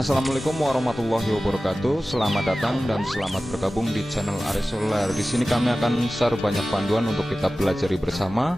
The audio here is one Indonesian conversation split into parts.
Assalamualaikum warahmatullahi wabarakatuh. Selamat datang dan selamat bergabung di channel Aris Solar. Di sini kami akan share banyak panduan untuk kita pelajari bersama.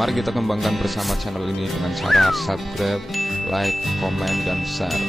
Mari kita kembangkan bersama channel ini dengan cara subscribe, like, komen, dan share.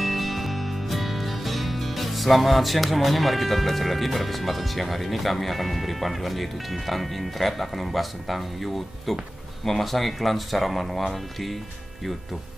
Selamat siang semuanya, mari kita belajar lagi Pada kesempatan siang hari ini kami akan memberi panduan yaitu tentang internet Akan membahas tentang YouTube Memasang iklan secara manual di YouTube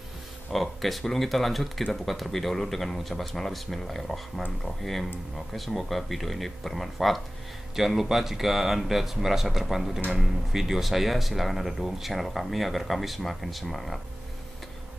Oke, sebelum kita lanjut, kita buka terlebih dahulu dengan mengucap basmalah Bismillahirrahmanirrahim. Oke, semoga video ini bermanfaat. Jangan lupa jika Anda merasa terbantu dengan video saya, silahkan ada dukung channel kami agar kami semakin semangat.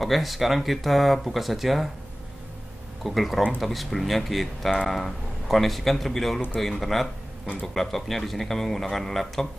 Oke, sekarang kita buka saja Google Chrome, tapi sebelumnya kita koneksikan terlebih dahulu ke internet. Untuk laptopnya di sini kami menggunakan laptop.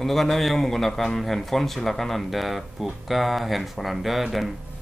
Untuk Anda yang menggunakan handphone, silakan Anda buka handphone Anda dan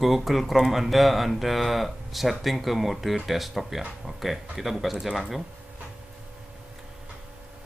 Google Chrome Anda Anda setting ke mode desktop ya. Oke, kita buka saja langsung.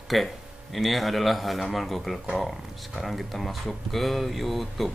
Oke, ini adalah halaman Google Chrome. Sekarang kita masuk ke YouTube.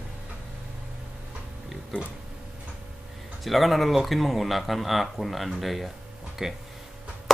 YouTube. Silakan Anda login menggunakan akun Anda ya. Oke.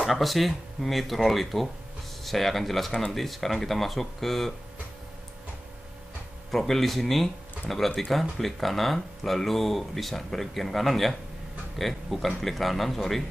Apa sih Mitrol itu? Saya akan jelaskan nanti. Sekarang kita masuk ke profil di sini anda perhatikan klik kanan lalu di bagian kanan ya. Oke bukan klik kanan sorry.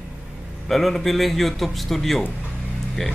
Lalu Anda pilih YouTube Studio. Oke.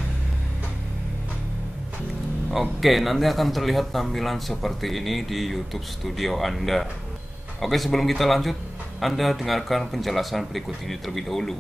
Oke nanti akan terlihat tampilan seperti ini di YouTube Studio Anda. Oke sebelum kita lanjut Anda dengarkan penjelasan berikut ini terlebih dahulu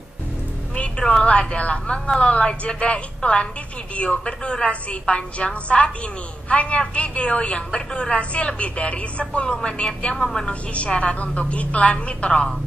Midroll adalah mengelola jeda iklan di video berdurasi panjang saat ini. Hanya video yang berdurasi lebih dari 10 menit yang memenuhi syarat untuk iklan Midroll.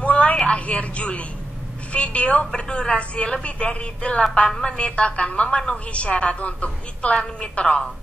Mulai akhir Juli, video berdurasi lebih dari 8 menit akan memenuhi syarat untuk iklan Midroll.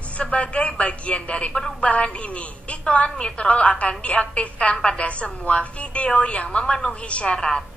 Sebagai bagian dari perubahan ini, iklan Midroll akan diaktifkan pada semua video yang memenuhi syarat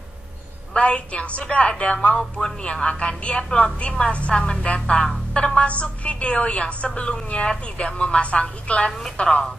baik yang sudah ada maupun yang akan diupload di masa mendatang, termasuk video yang sebelumnya tidak memasang iklan mitrol.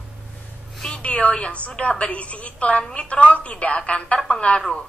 Video yang sudah berisi iklan mitrol tidak akan terpengaruh.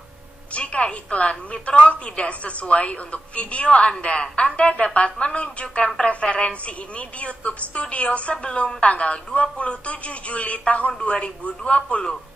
Jika iklan mitrol tidak sesuai untuk video Anda, Anda dapat menunjukkan preferensi ini di YouTube Studio sebelum tanggal 27 Juli tahun 2020.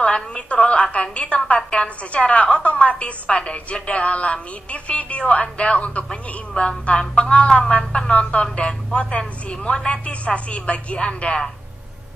Iklan mitrol akan ditempatkan secara otomatis pada jeda alami di video Anda untuk menyeimbangkan pengalaman penonton dan potensi monetisasi bagi Anda.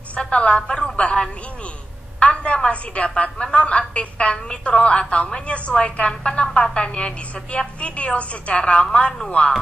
Setelah perubahan ini, Anda masih dapat menonaktifkan mitrol atau menyesuaikan penempatannya di setiap video secara manual.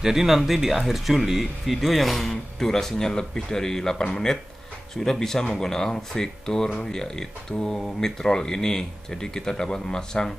Jadi nanti di akhir Juli, video yang durasinya lebih dari 8 menit sudah bisa menggunakan fitur yaitu midroll ini. Jadi kita dapat memasang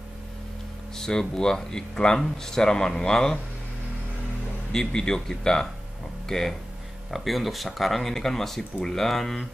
sebuah iklan secara manual di video kita. Oke tapi untuk sekarang ini kan masih bulan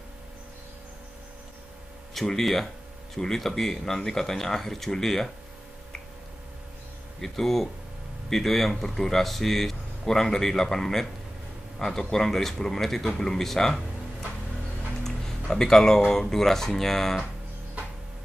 Juli ya. Juli tapi nanti katanya akhir Juli ya. Itu video yang berdurasi kurang dari 8 menit atau kurang dari 10 menit itu belum bisa tapi kalau durasinya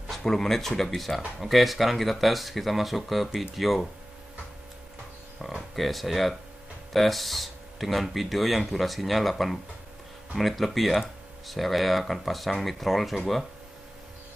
10 menit sudah bisa. Oke sekarang kita tes kita masuk ke video. Oke saya tes dengan video yang durasinya 8 menit lebih ya. Saya kayak akan pasang midroll coba.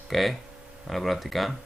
Oke anda perhatikan.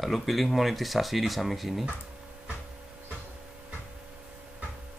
Lalu pilih monetisasi di samping sini.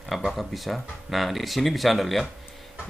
Apakah bisa? Nah di sini bisa anda lihat.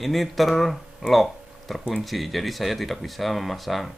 Ini terlock terkunci jadi saya tidak bisa memasang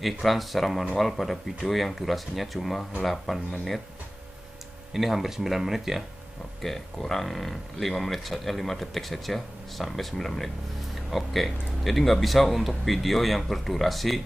iklan secara manual pada video yang durasinya cuma 8 menit. Ini hampir 9 menit ya. Oke kurang 5 menit saja 5 detik saja sampai 9 menit. Oke jadi nggak bisa untuk video yang berdurasi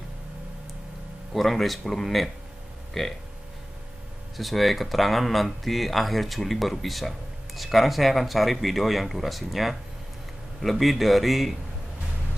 kurang dari 10 menit. Oke sesuai keterangan nanti akhir Juli baru bisa. Sekarang saya akan cari video yang durasinya lebih dari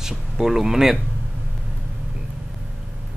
10 menit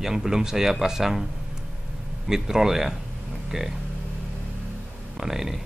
yang belum saya pasang mid roll ya oke mana ini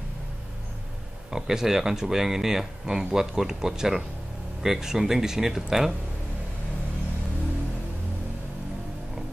oke saya akan coba yang ini ya membuat kode voucher oke sunting di sini detail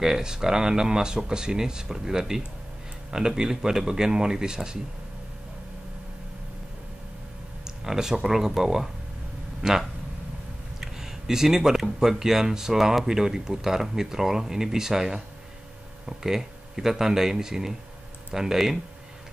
oke sekarang Anda masuk ke sini seperti tadi. Anda pilih pada bagian monetisasi. Anda scroll ke bawah. Nah, di sini pada bagian selama video diputar midroll ini bisa ya. Oke, kita tandain di sini. Tandain.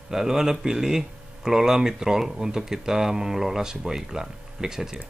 Lalu Anda pilih kelola midroll untuk kita mengelola sebuah iklan. Klik saja.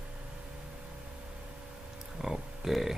Oke.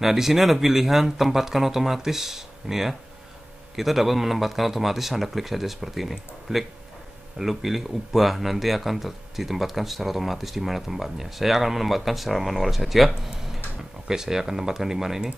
Nah, di sini ada pilihan tempatkan otomatis. Ini ya. Kita dapat menempatkan otomatis, Anda klik saja seperti ini. Klik lalu pilih ubah, nanti akan ditempatkan secara otomatis di mana tempatnya. Saya akan menempatkan secara manual saja. Oke, saya akan tempatkan di mana ini.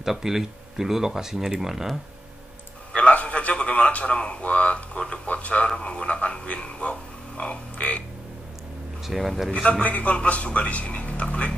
Kita pilih dulu lokasinya di mana. Oke, langsung saja bagaimana cara membuat kode voucher menggunakan Winbox. Oke. Saya akan cari Kita di sini. klik ikon plus juga di sini. Kita klik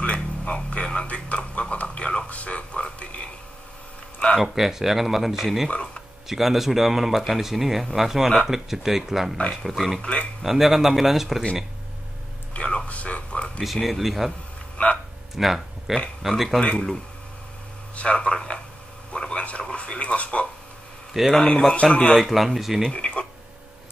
klik oke nanti terbuka kotak dialog seperti ini nah oke saya akan tempatkan di sini baru. Jika anda sudah menempatkan di sini ya langsung anda nah, klik jeda iklan nah, seperti ini. nanti akan tampilannya seperti ini. Dialog seperti di sini lihat. Nah. Nah oke. Okay. nanti klik dulu. servernya. Bukan server pilih hotspot. Saya akan nah, menempatkan dua iklan di sini.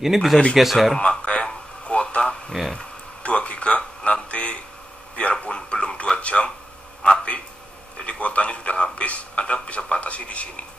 Ini bisa digeser. memakai kuota ya. 2 giga. Nanti biarpun belum dua jam mati. Jadi kuotanya sudah habis. Anda bisa batasi di sini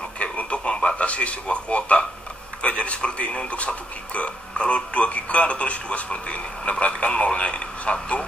oke untuk membatasi sebuah kuota. Oke jadi seperti ini untuk satu giga. Kalau dua giga anda tulis dua seperti ini. Anda perhatikan nolnya ini. Satu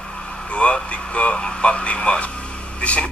dua tiga empat lima. Di sini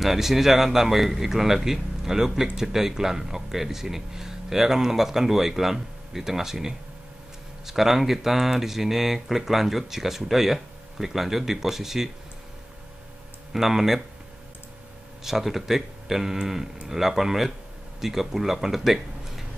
nah di sini saya akan tambah iklan lagi. Lalu klik jeda iklan. Oke di sini. Saya akan menempatkan dua iklan di tengah sini. Sekarang kita di sini klik lanjut jika sudah ya. Klik lanjut di posisi 6 menit 1 detik dan 8 menit 38 detik.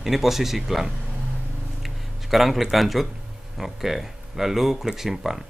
Ini posisi iklan. Sekarang klik lanjut. Oke lalu klik simpan.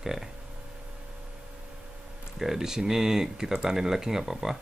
Oke. Oke di sini kita tandin lagi nggak apa-apa.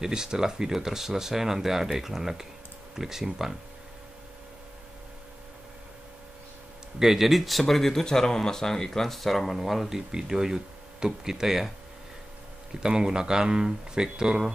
Jadi setelah video terselesai nanti ada iklan lagi. Klik simpan. Oke, jadi seperti itu cara memasang iklan secara manual di video YouTube kita ya. Kita menggunakan vektor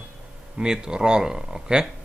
mid roll, oke?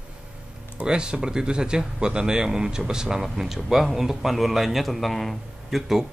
Oke, seperti itu saja buat Anda yang mau mencoba selamat mencoba. Untuk panduan lainnya tentang YouTube,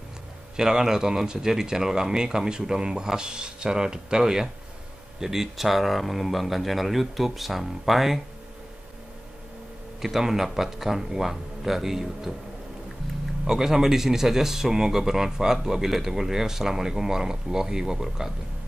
silakan Anda tonton saja di channel kami. Kami sudah membahas secara detail ya. Jadi cara mengembangkan channel YouTube sampai kita mendapatkan uang dari YouTube. Oke sampai di sini saja semoga bermanfaat wabillahi taufiq assalamualaikum warahmatullahi wabarakatuh